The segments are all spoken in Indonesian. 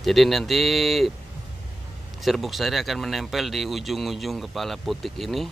jadi nanti serbuk sari akan menempel di ujung-ujung kepala putik ini.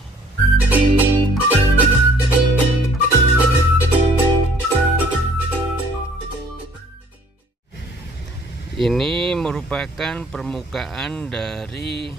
Ini merupakan permukaan dari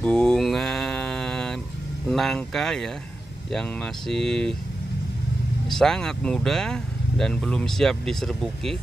bunga nangka ya yang masih sangat muda dan belum siap diserbuki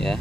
ya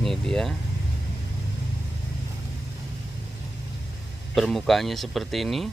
ini dia. Permukaannya seperti ini.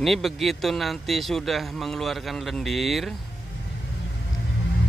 Ini begitu nanti sudah mengeluarkan lendir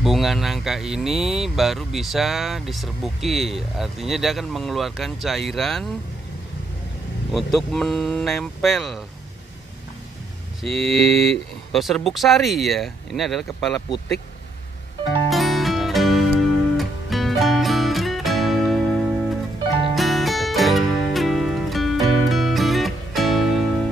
bunga nangka ini baru bisa diserbuki. Artinya dia akan mengeluarkan cairan untuk menempel si serbuk sari ya. Ini adalah kepala putik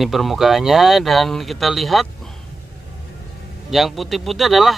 ini permukaannya dan kita lihat yang putih-putih adalah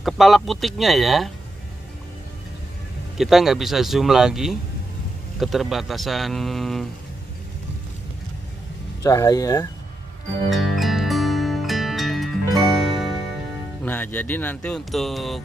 kepala putiknya ya. Kita nggak bisa zoom lagi. Keterbatasan cahaya. Nah jadi nanti untuk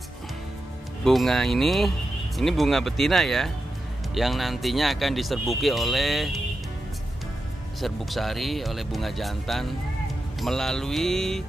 bunga ini ini bunga betina ya yang nantinya akan diserbuki oleh serbuk sari oleh bunga jantan melalui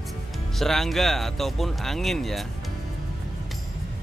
serangga ataupun angin ya.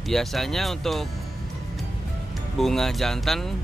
Biasanya untuk bunga jantan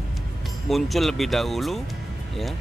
muncul lebih dahulu ya.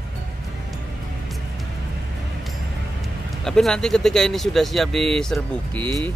Tapi nanti ketika ini sudah siap diserbuki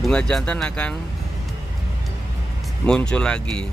bunga jantan akan muncul lagi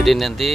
jadi nanti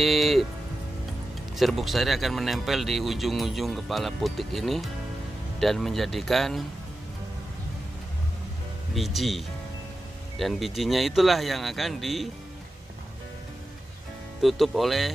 serbuk sari akan menempel di ujung-ujung kepala putik ini dan menjadikan biji. Dan bijinya itulah yang akan ditutup oleh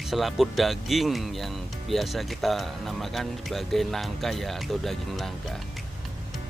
selaput daging yang biasa kita namakan sebagai nangka ya atau daging nangka.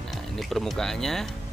Nah ini permukaannya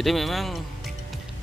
jadi memang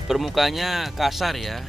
permukaannya kasar ya.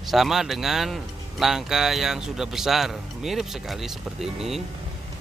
Sama dengan nangka yang sudah besar. Mirip sekali seperti ini.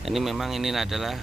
Ini memang ini adalah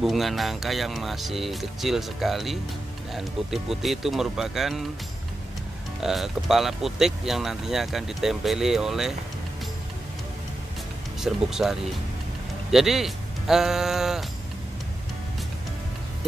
bunga nangka yang masih kecil sekali. Dan putih-putih itu merupakan uh, kepala putik yang nantinya akan ditempeli oleh serbuk sari. Jadi uh,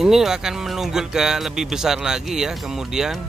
ini akan menunggu ke lebih besar lagi ya kemudian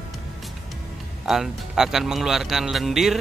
akan mengeluarkan lendir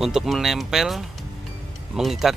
untuk menempel mengikat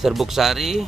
serbuk sari.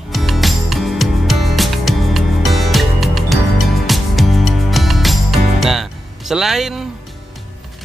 Nah selain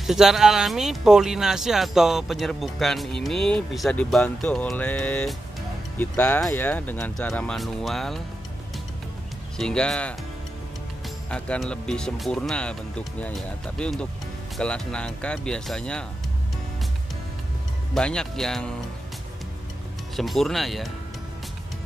secara alami polinasi atau penyerbukan ini bisa dibantu oleh kita ya dengan cara manual sehingga akan lebih sempurna bentuknya ya. Tapi untuk kelas nangka biasanya banyak yang sempurna ya.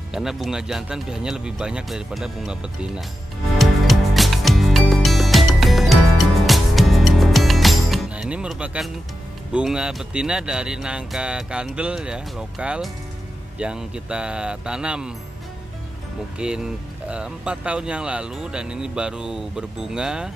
Karena bunga jantan biasanya lebih banyak daripada bunga betina. Nah ini merupakan bunga betina dari nangka kandel ya lokal yang kita tanam mungkin eh, empat tahun yang lalu dan ini baru berbunga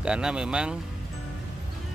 karena memang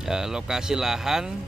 ya, lokasi lahan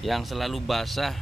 yang selalu basah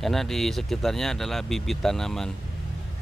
karena di sekitarnya adalah bibit tanaman.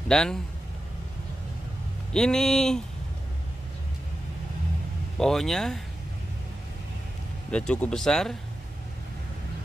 Dan ini pohonnya udah cukup besar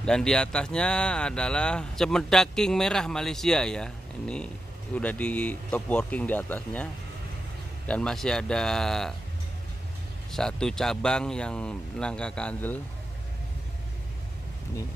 dan di atasnya adalah cemedaking merah Malaysia ya. Ini udah di top working di atasnya. Dan masih ada satu cabang yang nangka kandel. Ini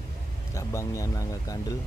cabangnya nangka kandel.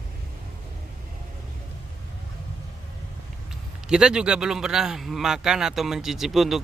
Kita juga belum pernah makan atau mencicipi untuk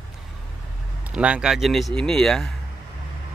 nangka jenis ini ya.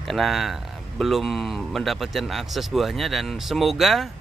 Karena belum mendapatkan akses buahnya dan semoga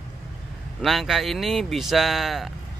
nangka ini bisa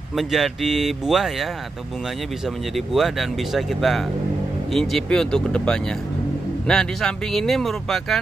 menjadi buah ya atau bunganya bisa menjadi buah dan bisa kita incipi untuk ke depannya. Nah, di samping ini merupakan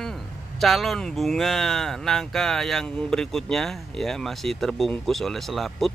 calon bunga nangka yang berikutnya ya masih terbungkus oleh selaput.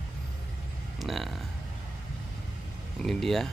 Nah, ini dia.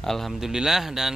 Alhamdulillah dan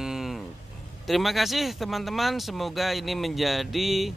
terima kasih teman-teman. Semoga ini menjadi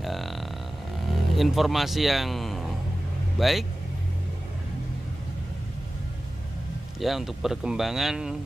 uh, informasi yang baik ya untuk perkembangan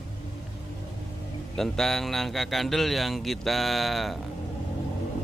tentang nangka kandel yang kita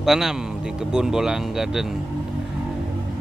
tanam di kebun Bolang Garden.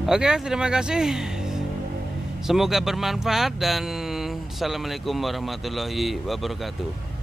Oke, terima kasih. Semoga bermanfaat dan Assalamualaikum warahmatullahi wabarakatuh.